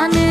나는